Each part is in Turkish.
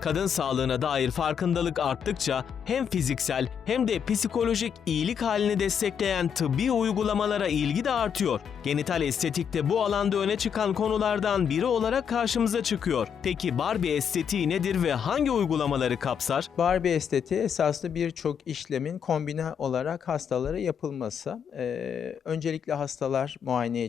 Kadın sağlığına dair farkındalık arttıkça hem fiziksel hem de psikolojik iyilik halini destekleyen tıbbi uygulamalara ilgi de artıyor. Genital estetik de bu alanda öne çıkan konulardan biri olarak karşımıza çıkıyor. Peki Barbie estetiği nedir ve hangi uygulamaları kapsar? Barbie estetiği esaslı birçok işlemin kombine olarak hastalara yapılması. Ee, öncelikle hastalar muayeneye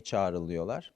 çağrılıyorlar.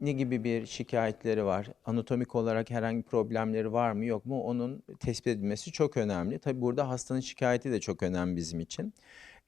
Ne gibi bir şikayetleri var? Anatomik olarak herhangi problemleri var mı yok mu? Onun tespit edilmesi çok önemli. Tabi burada hastanın şikayeti de çok önemli bizim için.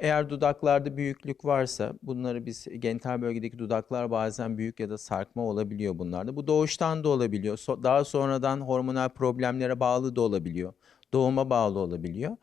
Eğer dudaklarda büyüklük varsa bunları biz genital bölgedeki dudaklar bazen büyük ya da sarkma olabiliyor bunlarda. Bu doğuştan da olabiliyor. Daha sonradan hormonal problemlere bağlı da olabiliyor. Doğuma bağlı olabiliyor.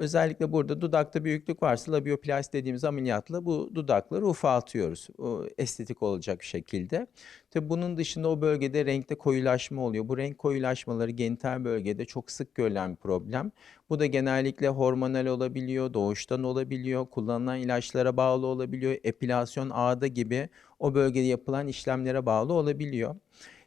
Özellikle burada dudakta büyüklük varsa labioplasti dediğimiz ameliyatla bu dudakları ufaltıyoruz. O estetik olacak şekilde. Tabii bunun dışında o bölgede renkte koyulaşma oluyor. Bu renk koyulaşmaları genital bölgede çok sık görülen bir problem. Bu da genellikle hormonal olabiliyor, doğuştan olabiliyor, kullanılan ilaçlara bağlı olabiliyor, epilasyon, ağda gibi o bölgede yapılan işlemlere bağlı olabiliyor.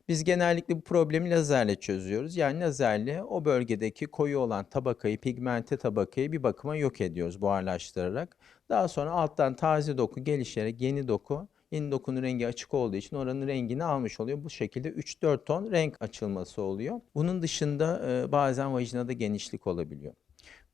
Biz genellikle bu problemi lazerle çözüyoruz. Yani lazerle o bölgedeki koyu olan tabakayı, pigmente tabakayı bir bakıma yok ediyoruz buharlaştırarak. Daha sonra alttan taze doku gelişerek yeni doku, yeni dokunun rengi açık olduğu için oranın rengini almış oluyor. Bu şekilde 3-4 ton renk açılması oluyor. Bunun dışında e, bazen vajinada genişlik olabiliyor.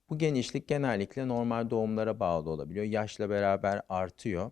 Bu genişlik genellikle normal doğumlara bağlı olabiliyor. Yaşla beraber artıyor.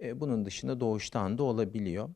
E, Bunun dışında doğuştan da olabiliyor.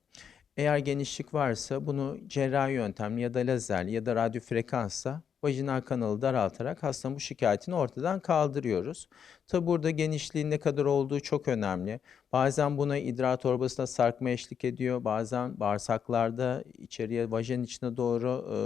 Eğer genişlik varsa bunu cerrahi yöntemle ya da lazerle ya da radyo frekansla vajinal kanalı daraltarak hastanın bu şikayetini ortadan kaldırıyoruz. Tabi burada genişliğin ne kadar olduğu çok önemli. Bazen buna idrar torbasına sarkma eşlik ediyor. Bazen bağırsaklarda içeriye vajin içine doğru e,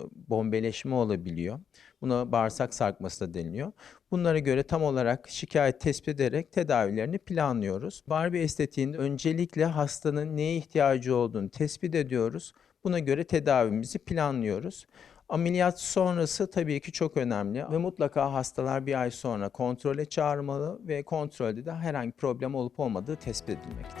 bombeleşme olabiliyor. Buna bağırsak sarkması da deniliyor. Bunlara göre tam olarak şikayet tespit ederek tedavilerini planlıyoruz. Barbie estetiğinde öncelikle hastanın neye ihtiyacı olduğunu tespit ediyoruz. Buna göre tedavimizi planlıyoruz. Ameliyat sonrası tabii ki çok önemli ve mutlaka hastalar bir ay sonra kontrole çağrılmalı ve kontrolde de herhangi problem olup olmadığı tespit edilmekte.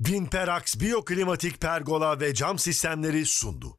Vinperax Biyoklimatik Pergola ve Cam Sistemleri sundu.